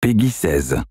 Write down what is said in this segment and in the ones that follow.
Peggy 16.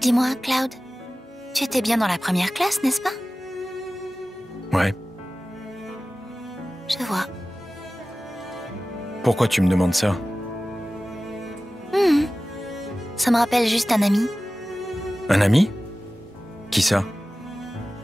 Dis-moi, Cloud, tu étais bien dans la première classe, n'est-ce pas? Ouais. Je vois. Pourquoi tu me demandes ça? Hmm. Ça me rappelle juste un ami, Un ami? Qui ça?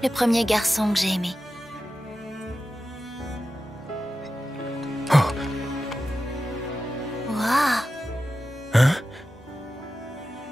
Le premier garçon que j'ai aimé.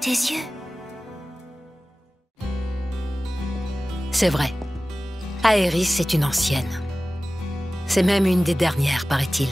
Tes yeux C'est vrai. Aéris, c'est une ancienne. C'est même une des dernières, paraît-il.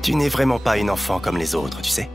Tu n'es vraiment pas une enfant comme les autres, tu sais.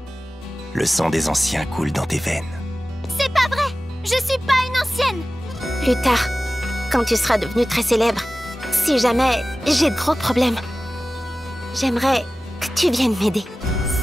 Le sang des anciens coule dans tes veines. Je suis pas une ancienne Plus tard, quand tu seras devenue très célèbre, si jamais j'ai de gros problèmes, j'aimerais que tu viennes m'aider.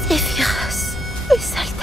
Sephiroth, les soldats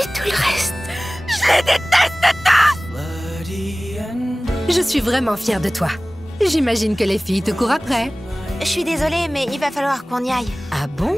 et tout le reste. Je suis vraiment fière de toi. J'imagine que les filles te courent après. Je suis désolée, mais il va falloir qu'on y aille. Ah bon?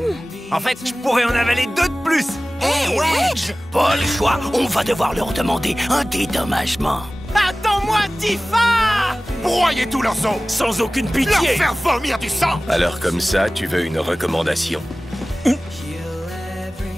En fait, je pourrais en avaler deux de plus Eh ouais Pas le choix, on va devoir leur demander un dédommagement. Attends-moi, Tifa Broyer tout leur os Sans aucune Leur pitié faire vomir du sang Alors comme ça, tu veux une recommandation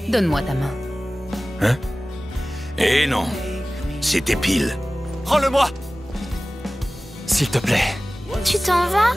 Donne-moi ta main. Eh non, c'était pile. Prends-le-moi S'il te plaît. Tu t'en vas?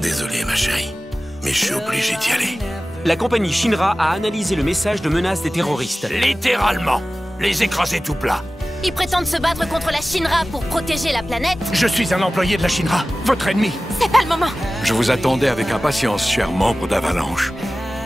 Désolé ma chérie, mais je suis obligé d'y aller. La compagnie Shinra a analysé le message de menace des terroristes. Littéralement Les écraser tout plat Ils prétendent se battre contre la Shinra pour protéger la planète. Je suis un employé de la Shinra, votre ennemi C'est pas le moment. Je vous attendais avec impatience, cher membre d'Avalanche.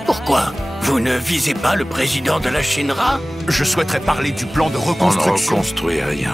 Pourquoi? Vous ne visez pas le président de la Shinra Je souhaiterais parler du plan de reconstruction. reconstruit rien.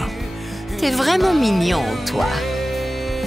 T'es vraiment mignon, toi.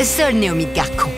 Seul Néomide Garcon.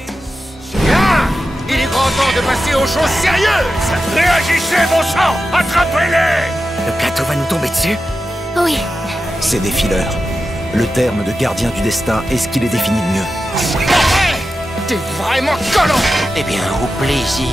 Il est grand temps de passer aux choses sérieuses Réagissez, bon sang Attrapez-les Le plateau va nous tomber dessus Oui, C'est des fileurs. Le terme de gardien du destin est ce qui les définit de mieux. T'es vraiment collant Eh bien, au plaisir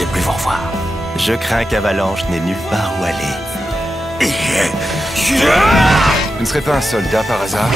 de plus vous revoir. Je crains qu'Avalanche n'ait nulle part où aller. Tu ne serais pas un soldat par hasard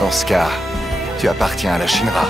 Dans ce cas, tu appartiens à la Shinra.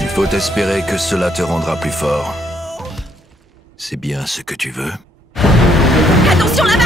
Il faut espérer que cela te rendra plus fort. C'est bien ce que tu veux attention là-bas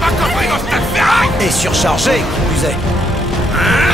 Pas compris dans ce tas de ferraille Et surchargé, qui plus est.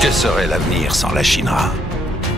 Que serait l'avenir sans la Shinra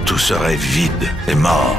Tout serait vide et mort.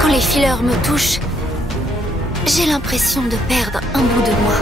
Quand les fileurs me touchent, j'ai l'impression de perdre un bout de moi.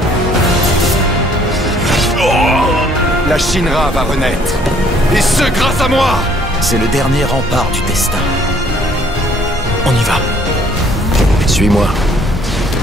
La Shinra va renaître. Et ce grâce à moi C'est le dernier rempart du destin. On y va. Suis-moi.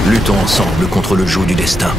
Luttons ensemble contre le joug du destin.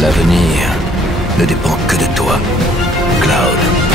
L'avenir ne dépend que de toi, Cloud.